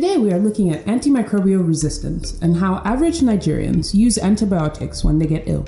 Today we are looking at antimicrobial resistance and how average Nigerians use antibiotics when they get ill.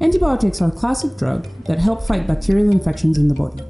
Antibiotics are a class of drug that help fight bacterial infections in the body,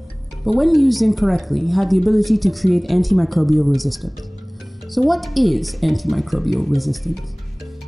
but when used incorrectly have the ability to create antimicrobial resistance. So what is antimicrobial resistance?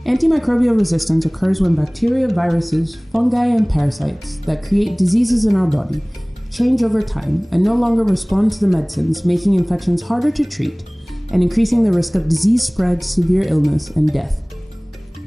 Antimicrobial resistance occurs when bacteria, viruses, fungi, and parasites that create diseases in our body change over time and no longer respond to the medicines, making infections harder to treat and increasing the risk of disease spread, severe illness, and death.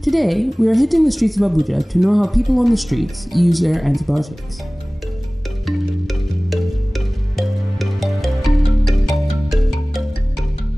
Today, we are hitting the streets of Abuja to know how people on the streets use their antibiotics.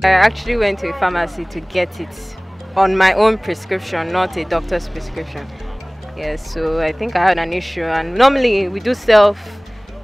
I actually went to a pharmacy to get it on my own prescription, not a doctor's prescription. Yes, so I think I had an issue, and normally we do self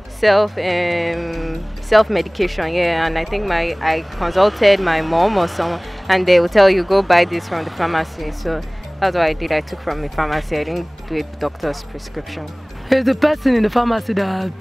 self um, self medication yeah and i think my i consulted my mom or someone and they will tell you go buy this from the pharmacy. So that's what i did. I took from the pharmacy. I didn't do a doctor's prescription. It's the person in the pharmacy that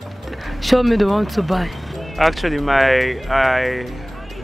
showed me the one to buy. Actually my i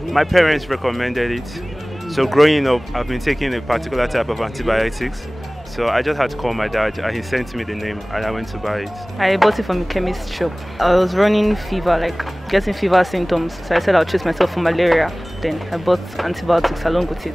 my parents recommended it. So growing up i've been taking a particular type of antibiotics so I just had to call my dad and he sent me the name and I went to buy it. I bought it from a chemist shop. I was running fever, like getting fever symptoms. So I said I'll treat myself for malaria. Then I bought antibiotics along with it,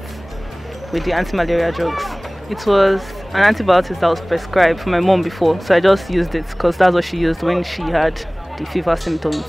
with the anti-malaria drugs. It was an antibiotic that was prescribed for my mom before. So I just used it because that's what she used when she had the fever symptoms.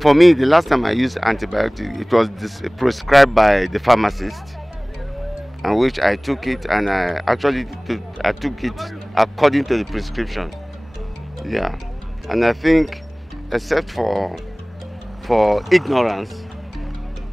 For me, the last time I used antibiotic, it was prescribed by the pharmacist and which I took it and I actually I took it according to the prescription. Yeah, and I think except for for ignorance,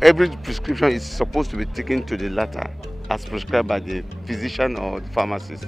every prescription is supposed to be taken to the letter as prescribed by the physician or the pharmacist.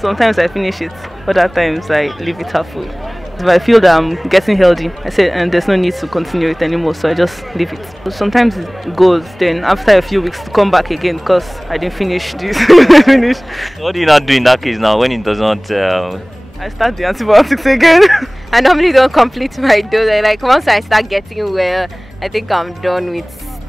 Sometimes I finish it, other times I leave it half full. If I feel that I'm getting healthy, I say, and there's no need to continue it anymore, so I just leave it. Sometimes it goes, then after a few weeks, to come back again because I didn't finish this. finish. What do you not do in that case now when it does not? Uh... I start the antibiotics again. I normally don't complete my dose. Like once I start getting well, I think I'm done with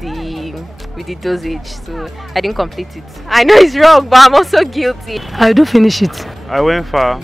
the with the dosage. So I didn't complete it. I know it's wrong, but I'm also guilty. I do finish it. I went far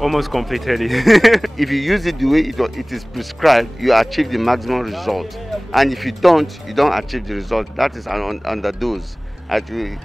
almost completed it. if you use it the way it, it is prescribed, you achieve the maximum result. And if you don't, you don't achieve the result. That is an underdose. It will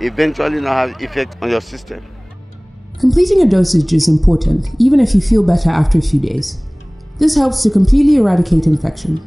eventually not have effect on your system. Completing a dosage is important, even if you feel better after a few days. This helps to completely eradicate infection.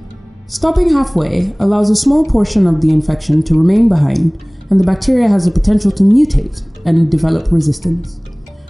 Stopping halfway allows a small portion of the infection to remain behind, and the bacteria has the potential to mutate and develop resistance.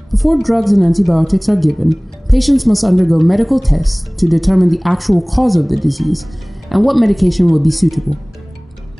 Before drugs and antibiotics are given, patients must undergo medical tests to determine the actual cause of the disease and what medication will be suitable.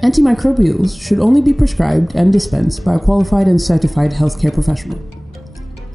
Antimicrobials should only be prescribed and dispensed by a qualified and certified healthcare professional.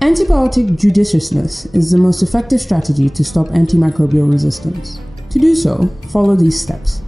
Antibiotic judiciousness is the most effective strategy to stop antimicrobial resistance. To do so, follow these steps.